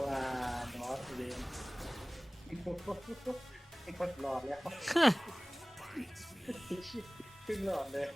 ว่านอสเลยไอ้คนหลอดแล้วขึ้นหลอดเลย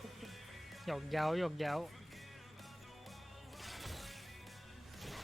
หยอกเย้าหยอกเย้า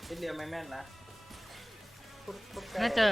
นิดเดียวไม่แม่นนะปุ๊บปุ๊บใกล้น่าจะ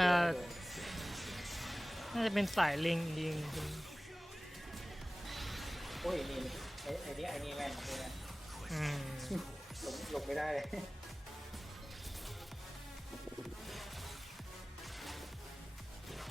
น่าจะเป็นสายลิงลิงลิงโอ้ยนี่ไอ้ไอ้นี่ไอ้นี่แม่นไอ้นี่แม่นอืมลงลงไม่ได้เลย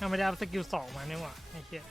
ถ้าไม่ได้เอาสกิลสองมาเนี่ยว่ะไอ้เหี้ย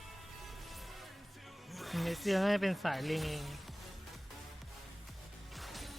เมเซียน่าจะเป็นสายลิงเอง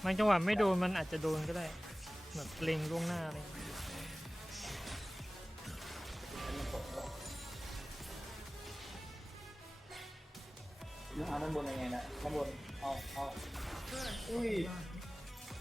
บางจังหวะไม่โดนมันอาจจะโดนก็ได้แบบเล็งล่วงหน้าอะไรอย่างเงี้ยอันนี้ผมก็เอาด้านบนยังไงนะด้านบนเอาเอาอุ้ย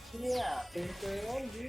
เชี่ยเป็นเกินดิ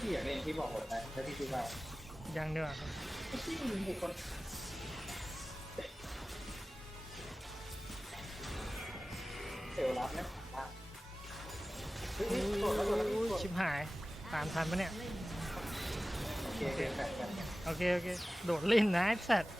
พี่อยากเล่นพี่บอกผมนะถ้าพี่คิดว่ายังเดียวาครับพี่มีบุคคลเซลล์รับนะอะเฮ้ยอุ้เฮ้ยโดดแล้วโดดแล้วยโดดชิบหาย ตามทันปะเนี่ย โอเคโอเคแฟนแฟนโอเค โอเค โดดเล่นนะไอ้สัตว์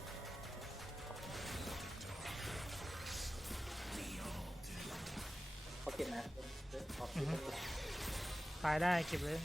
เขาเก็บนะเดี๋ยวขอคิดดูตายได้เก็บเลย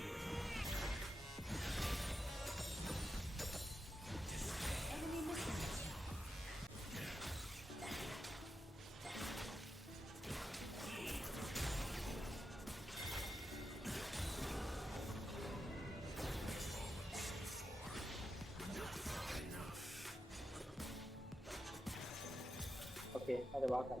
น่าจะว่ากัน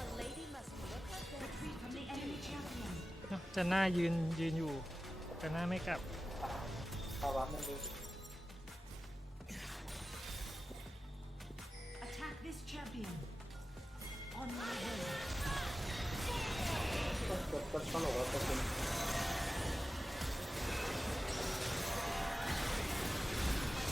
A lady must look like the retreat from the enemy champion. เนอะจะหน้ายืนยืนอยู่จะหน้าไม่กลับ ภาวะมันมี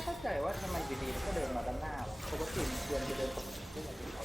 ไม่เข้าใจว่าทำไมอยู่ดีๆก็เดินมาด้านหน้าวะปกติควรจะเดินขึ้นมาที่เขา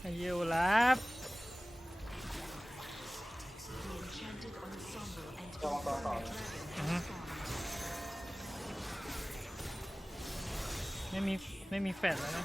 ไอ้เหี้ยวลับ The enchanted ensemble and จองต่อต่ออือฮึไม่มีไม่มีแฟดแล้วนะ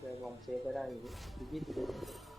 เดินลงเซฟก็ได้อยู่อ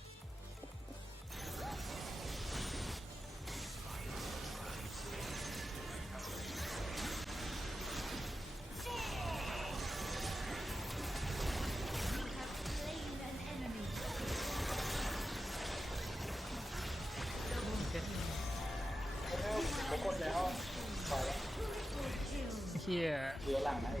ชี่ยเหลือหลังนะไอ้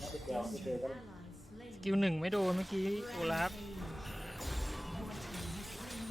นักเดียวที่เจอก็สกิลหนึ่งไม่โดนเมื่อกี้โอลาฟ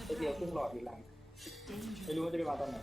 ไอ้เดียวครึ่งหลอดอยู่หลังไม่รู้ว่าจะไปมาตอนไหน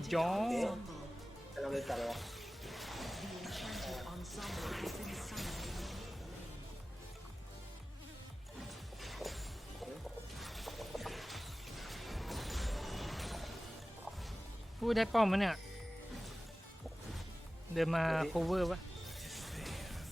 ดย้อ ensemble. แต่เราเลยจัดแล้ว The enchanted ensemble has been summoned. พูดได้ป้อมมันเนี่ย เดินมาโคเวอร์ปะ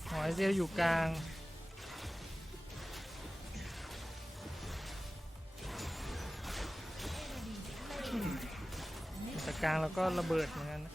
หอยเซลอยู่กลาง แต่กลางแล้วก็ระเบิดเหมือนกันนะ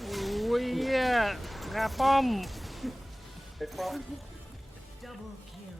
โอ้ยเหี้ยคาป้อม ไปป้อม Double kill.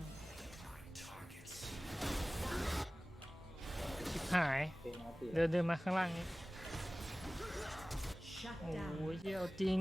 ชิบหาย เองนะตีเดินเดินมาข้างล่างนี้ Shut โอ้ down. ยเหี้ยเอาจริง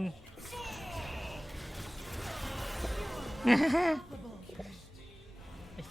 Unstoppable.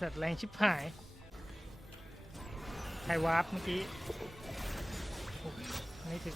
สัตว์แรงชิบหาย ไทยวาร์ปเมื่อกี้โอ้ไม่ถึง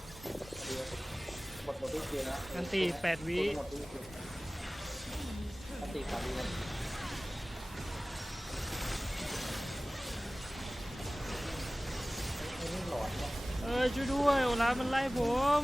หมดหมดทุกเกมนะอันตีแปดวิหมดทุกเกมอันตีสามวินะไอ้นี่หลอนวะเออช่วยด้วยโอลาฟมันไล่ผม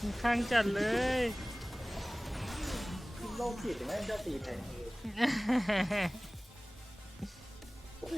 มันข้างจัดเลยโลกจิตหรือไม่เจ้าตีแทน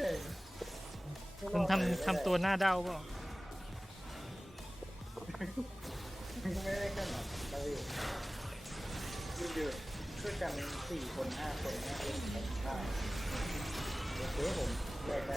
เองเฮ้ยคุณทำทำตัวหน้าเด้าเปล่าไม่ได้กันหรอกเราอยู่ยืดๆช่วยกันสี่คนห้าคนนะเองได้โอเคผมแยกได้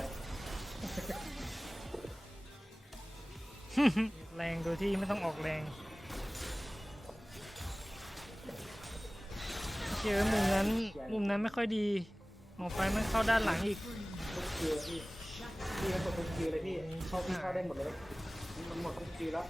แรงโดยที่ไม่ต้องออกแรงเจอมุมนั้นมุมนั้นไม่ค่อยดี หมอไฟมันเข้าด้านหลังอีก คิวพี่พี่มันกดทุกคิวเลยพี่เข้าพี่เข้าได้หมดเลยมันหมดทุกคิวแล้ว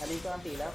อันนี้ก็อันตีแล้ว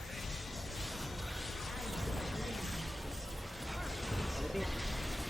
อันนี้พี่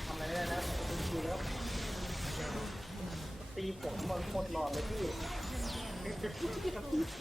ทำอะไรไม่ได้แล้วทุกคิวแล้วตีผมมันหมดหลอดเลยพี่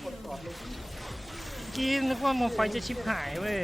หมดหลอดเลยกี้นึกว่าหมอไฟจะชิบหายเว้ย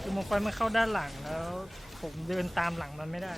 คือหมอไฟมันเข้าด้านหลังแล้ว ผมเดินตามหลังมันไม่ได้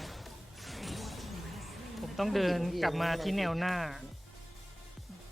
ผมต้องเดินกลับมาที่แนวหน้า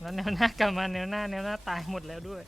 แล้วแนวหน้ากลับมาแนวหน้า แนวหน้าตายหมดแล้วด้วย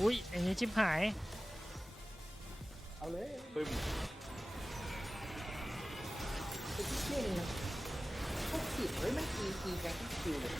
อุ้ยไอ้นี้ชิบหาย เอาเลยปึ้มไอ้ที่เชี่ยนี่นะพวกจิตเฮ้ยมันตีตีกันทุกคิวเลย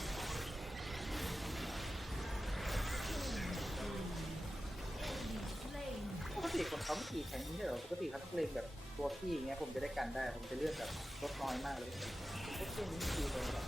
ปกติคนเขาไม่ขี่แข่งนี้ใช่เหรอปกติเขาต้องเล็งแบบ ตัวพี่อย่างเงี้ยผมจะได้กันได้ ผมจะเลือกแบบลดน้อยมากเลยพวกเพื่อนนี่ขี่เลยแบบ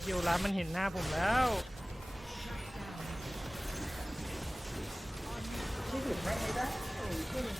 เกียวร้านมันเห็นหน้าผมแล้วที่หยุดแม่งไม่ได้โอ้ยที่นี่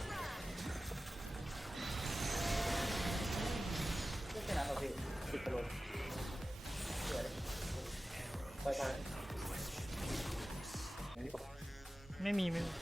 ไม่ใช่นั้นหรอกพี่ติดกระโหลกเสียเลยไปไป ไม่มีไม่มี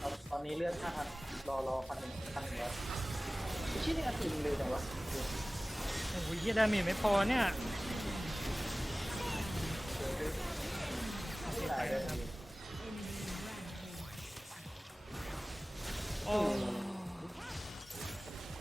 เอาตอนนี้เลื่อนห้าพันรอรอพันหนึ่งพันหนึ่งร้อยชิ้นนี้อาทิตย์นึงเลยจังวะโอ้ยเหี้ยดาเมจไม่พอเนี่ยไม่ได้เลยโอ้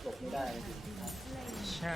หลบไม่ได้ใช่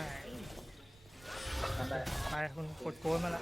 ทำได้ไปคุณกดโกนมาละ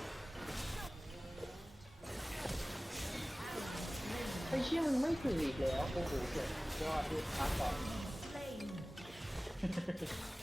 เชี่ยมึงไม่ถึงอีกแล้วโอ้โหเสียยอดที่พักก่อน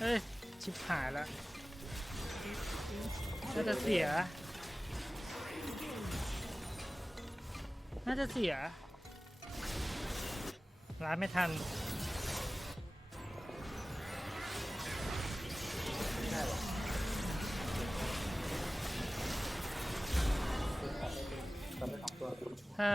เฮ้ย ชิบหายแล้วน่าจะเสีย น่าจะเสียร้านไม่ทัน ไม่ได้หรอกทำได้สองตัวถ้า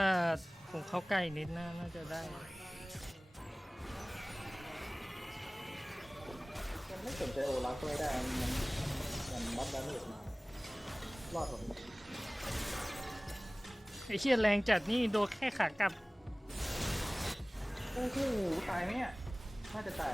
ผมเข้าใกล้นิดน่าน่าจะได้ยังไม่สนใจโอลาฟก็ไม่ได้มันมันมัดดาเมจมารอดผมไอเชี่ยแรงจัดนี่โดนแค่ขากลับโอ้โหตายไหมเนี่ยน่าจะตาย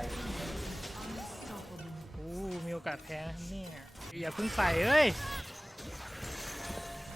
โอ้มีโอกาสแพ้นะครับเนี่ยอย่าเพิ่งใส่เอ้ย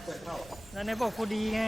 เพื่อนเข้าแล้วในบอกพอดีไง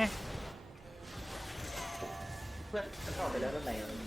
เพื่อนเข้าไปแล้วด้านในมัน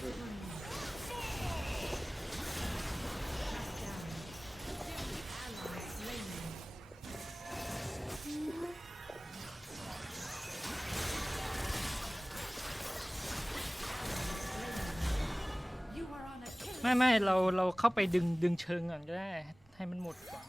ไม่ไม่เราเราเข้าไปดึงดึงเชิงก่อนก็ได้ ให้มันหมดก่อน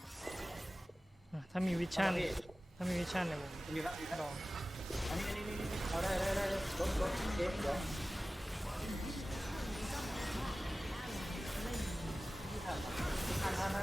อะถ้ามีวิชั่นถ้ามีวิชั่นเนี่ยผมมีละมีขนมอันนี้อันนี้นี่นี่เอาได้ได้ได้ได้รถรถเจ๊เดี๋ยว ทัม่ทันแล้ว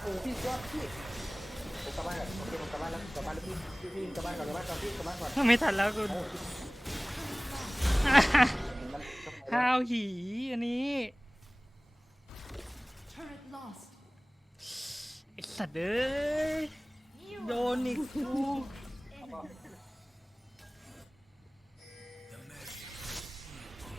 กลับาวพี่อันนี้ไมทันแล้วกูโอ้ข้าวหีอันนี้ไอสัตว์เอ้ยโดนอีกทู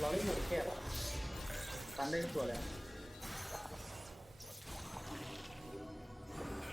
เราได้หมุงแค่ ตันเล่นตัวแล้ว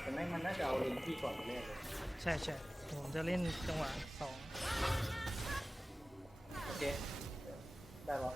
แต่แม่งมันน่าจะเอาเลนที่ก่อนแรกเลยใช่ใช่ผมจะเล่นจังหวะสองโอเค ได้ปะ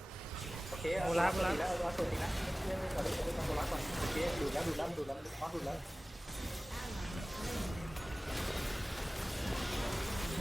โอเคโอลาฟโอลาฟแล้วเอาตัวจริงนะเล่นเล่นก่อนเล่นเล่นโอลาฟก่อนโอเคดูดแล้วดูดแล้วดูดแล้วอ๋อดูดแล้ว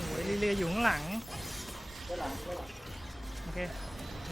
โอ้ยเรื่อยๆอยู่ข้างหลังด้านหลังด้านหลังโอเค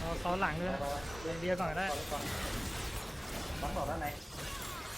เราซ้อนหลังด้วยไปนะไปเล่นเดียวก่อนก็ได้ก่อนก่อนน้องต่อด้านไหน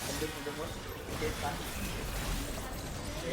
ผมดึงผมดึงวัดโอเคตันโอเค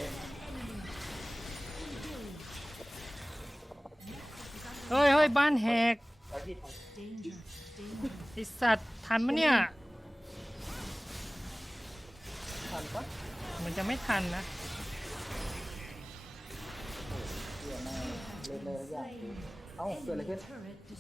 เฮ้ยเฮ้ยบ้านแหกไปที่ไอสัตว์ทันปะเนี่ย ทันปะมันจะไม่ทันนะ เล่นเลยทุกอย่างดูเอ้าเกิดอะไรขึ้น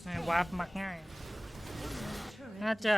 ไอ้วาร์ปมักง่าย น่าจะ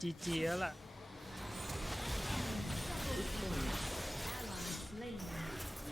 จีจีแล้วล่ะ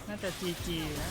น่าจะจีจีนะ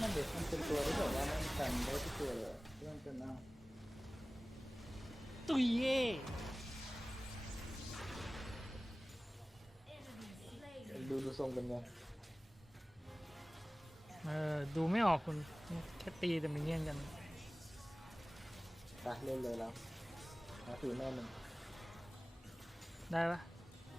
มันเด็กมันเป็นตัวที่แบบว่ามันกันได้ทุกตัวเลยที่มันเป็นเอาตุยเย่ ดูดูทรงเป็นไงเออดูไม่ออกคุณแค่ตีแต่มินเนี่ยนกันไปเล่นเลยแล้วมาถือแม่หนึ่งได้ปะ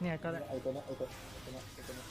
เนี่ยก็ได้ไอตัวเนี้ยไอตัวไอ้ตัวเนี้ยไอตัวเนี้ย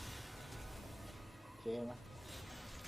โอเคไหม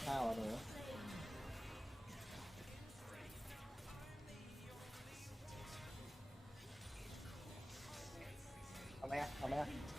ข้าวอะหนูเอาไหมอะเอาไหมอะโอเค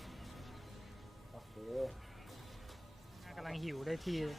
กำลังหิวได้ที่เลย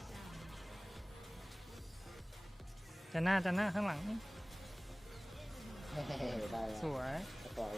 จะหน้าจะหน้าข้างหลังนี่เฮ้ได้สวยกระต่อย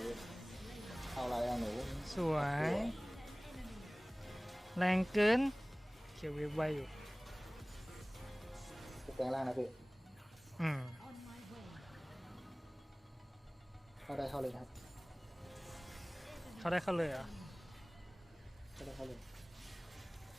เอาอะไรอะหนูสวย แรงเกิน เขียวเวฟไวอยู่ แปลงร่างนะพี่อืมเข้าได้เข้าเลยนะครับ เขาได้เข้าเลยเหรอะเข้าได้เข้าเลยเนี่ย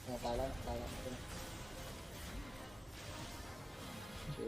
ตายแล้วตายแล้วโอเค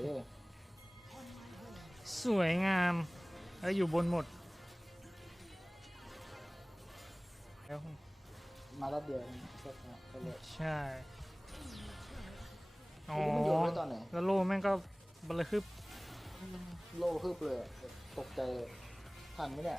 สวยงาม แล้วอยู่บนหมดแล้วมารอบเดียวก็เข้าเลย ใช่ อ๋อ มันโยนไว้ตอนไหน แล้วโลแม่งก็บลคือโล่คืบเลยอะตกใจเลยทันไหมเนี่ย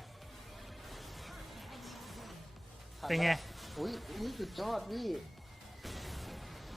ทัหมเป็นไงอุ้ยอุ้ยสุดยอดพี่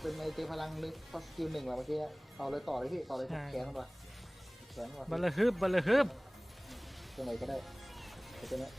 เป็นไงเตะพลังลึกพอสกิลหนึ่งว่ะเมื่อกี้เอาเลยต่อเลยพี่ต่อเลยใช่ แขนมันว่ะแขนมันว่ะบลคืบบลคืบตัวไหนก็ได้ไอ้ตัวเนี้ย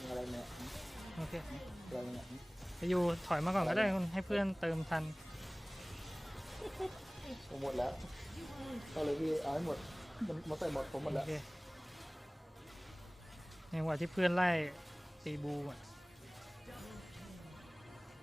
มีอะไรเนี่ยโอเคอะไรเนี่ยไปอยู่ถอยมาก่อนก็ได้คุณให้เพื่อนเติมทันผมหมดแล้วก็เลยพี่เอาให้หมดมันมาใส่หมดผมหมดโอแล้วเคในจังหวะที่เพื่อนไล่ตีบูอะ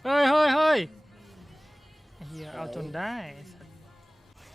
เฮ้ยเฮ้ยเฮ้ยไอ้เฮียเอาจนได้ไอ้สัส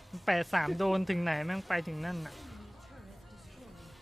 มันแปดสามโดนถึงไหนแม่งไปถึงนั่นน่ะ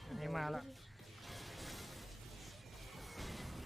อันนี้มาแล้วโอเค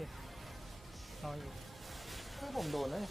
รออยู่ถ้าผมโดนนะ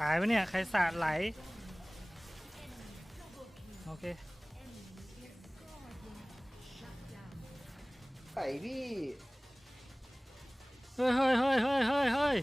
ตายปะเนี่ย ใครสาดไหล โอเค ไก่พี่ เฮ้ยเฮ้ยเฮ้ยเฮ้ยเฮ้ยเฮ้ย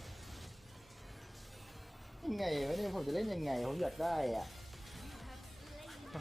ยังไงวะเนี่ยผมจะเล่นยังไง ผมอยากได้อะ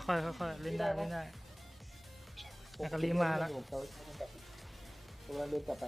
ค่อยๆค่อยๆเล่นได้เล่นได้ ผมแต่ก็รีบมาแล้วผมกำลังเดินกลับไป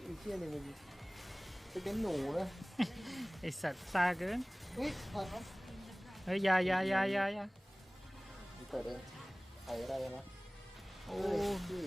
ไอ้เชี่ยนี่มันจะเป็นหนูนะไอสัตว์ซาเกินอุ้ยทันไหมเฮ้ยอยาอยาอยาอยาอยา เปิดเองใครก็ได้ไหมโอ้โอ้ยพี่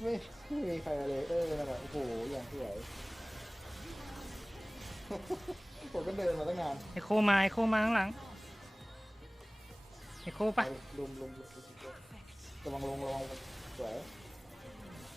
ไม่ไม่มีใครเลยเออนั่นแหละโอ้โหอย่างสวย ผมก็เดินมาตั้งนานไอโคมาไอโคมาข้างหลังไอโคไปไปลุมลุมลุมลุมระวังลงระวังสวย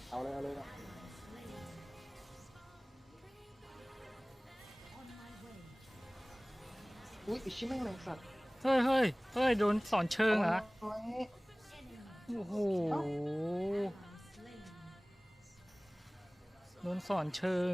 เอาเลยเอาเลยนะอุ้ยอิชิแม่งแรงสัตว์เฮ้ยเฮ้ยเฮ้ยโดนสอนเชิงเหรอโอ้ยโอ้โหโดนสอนเชิง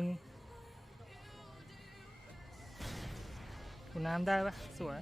คุณน้ำได้ปะสวย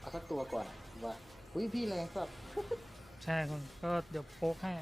เอาสักตัวก่อนว่าอุ้ยพี่แรงสัตว์ใช่คุณก็เดี๋ยวโพกให้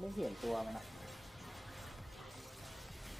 ไม่เห็นตัวมันอะ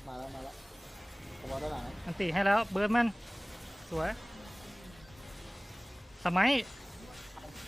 มาแล้วมาแล้วผมเอาด้านหลังนะอันติให้แล้วเบิร์ดมัน สวย สมัย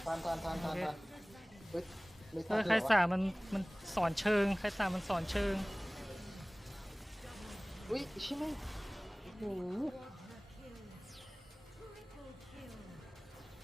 ทานทานทานทานทานเฮ้ยไม่เอทันอใครสามันมันสอนเชิง ใครสามันสอนเชิง อุ้ยอิชิแม่งโอ้โห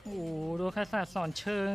โอ้โหโดนใครสาสอนเชิง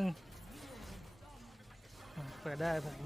อะเปิดได้ผม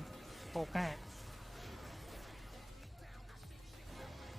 โพกให้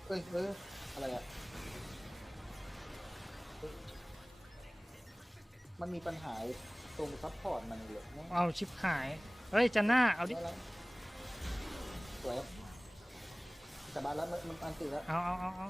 เอ้ยเอ้ยอะไรอะเฮ้ยมันมีปัญหาตรงซัพพอร์ตมันเลยนะเอาชิปหาย เฮ้ยจันหน้าเอาดิได้แล้วสวยแต่บ้านแล้วมันมันอันติแล้ว เอาเอาเอาเอา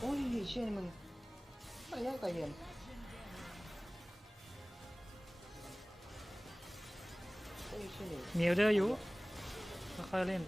โอ้ยเชี่ยมึงไม่ยากแต่เห็นโอ้ยเชี่ยนี่ มีเอลเดอร์อยู่ค่อยๆเล่น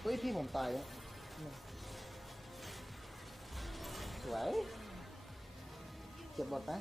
เฮ้ย พี่ผมตายแล้วนี่สวยเจ็บหมดไหม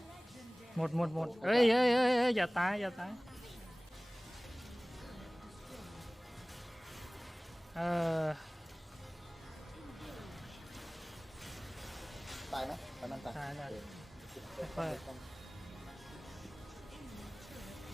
หมดหมดหมดเอ้ยเอ้ยเอ้ยเอ้ยอย่าตาย อย่าตาย เออตายไหมตายมันตายตายตายเออค่อย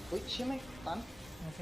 เฮ้ยเชี่ยไหมตันโอเค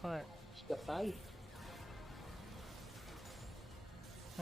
ค่อยเกือบตาย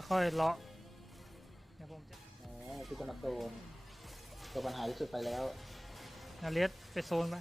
ๆค่อยๆเลาะเดี๋ยวผมจะอ๋อคือกำลังโดนตัวปัญหาที่สุดไปแล้วนาเลสไปโซนไป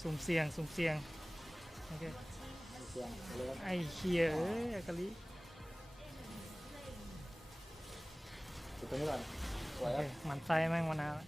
สุ่มเสี่ยงสุ่มเสี่ยงโอเคมีเสียงเลยไอ้เฮียเอ้ยอากาลิ ตรงนี้ก่อนสโอวยเคแล้วหมันไส้แม่งมานานแล้ว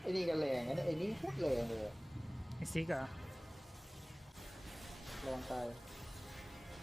ไอ้นี่ก็แรงนะเนี่ยไอ้นี่พูดแรงเลยไอซิกเหรอระวังตาย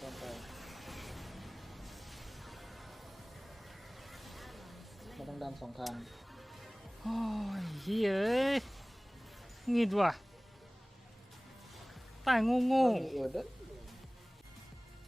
ระวังตายมันต้องดันสองทางโอ้ยเฮียเอ้ยงีดว่ะตายงูงูต้องมีเอลเดอร์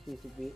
สี่สิบวิ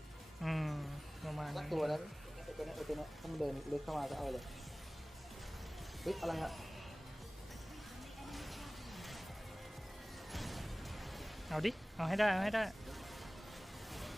อืมประมาณสันั้กนตัวนั้น ไอ้ตัวนั้นไอ้ตัวนั้นถ้ามันเดินลึกเข้ามาก็เอาเลยเฮ้ยอะไรอะเอาดิ เอาให้ได้ เอาให้ได้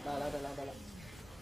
ได้แล้วได้แล้วได้แล้ว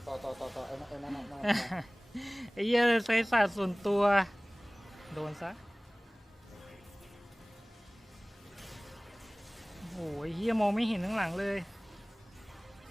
ต่อต่อต่อต่อไอ้นั่นไอ้นั่นนั่นนั่นไอ้เหี้ยใส่ศาสตร์ส่วนตัว โดนซะโอ้ยเฮียมองไม่เห็นข้างหลังเลย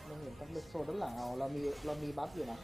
เราเห็นต้องเล็กโซนด้านหลังเอา เรามีเรามีบัฟอยู่นะ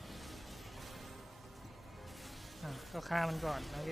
อะก็ฆ่ามันก่อนโอเค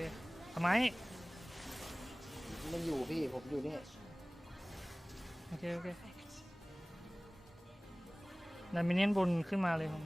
ทำไมมันอยู่พี่ผมอยู่นี่โอเคโอเคดันมิเนียนบนขึ้นมาเลยผม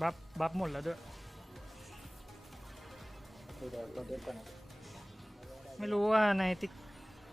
บัฟบัฟหมดแล้วด้วย เดี๋ยวเราเดินก่อนนะไม่รู้ว่าในติ๊ก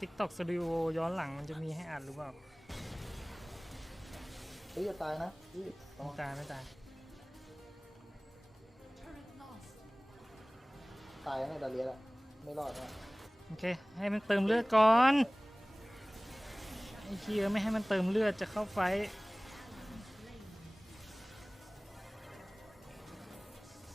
ติ๊กต็อกสตูดิโอย้อนหลังมันจะมีให้อ่านหรือเปล่าเฮ้ยอย่าตายนะพี่ระไม่วังตายไม่ตาย ตายนะดาเลียละไม่รอดนะโอเค ให้มันเติมเลือดก่อนไอ้เคียไม่ให้มันเติมเลือดจะเข้าไฟ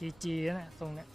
จีจีนะเนี่ยทรงเนี้ย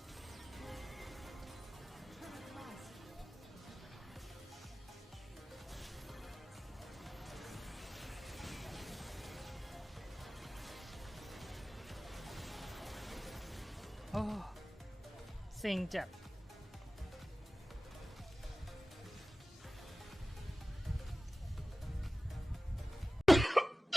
โอ้เซ็งจัด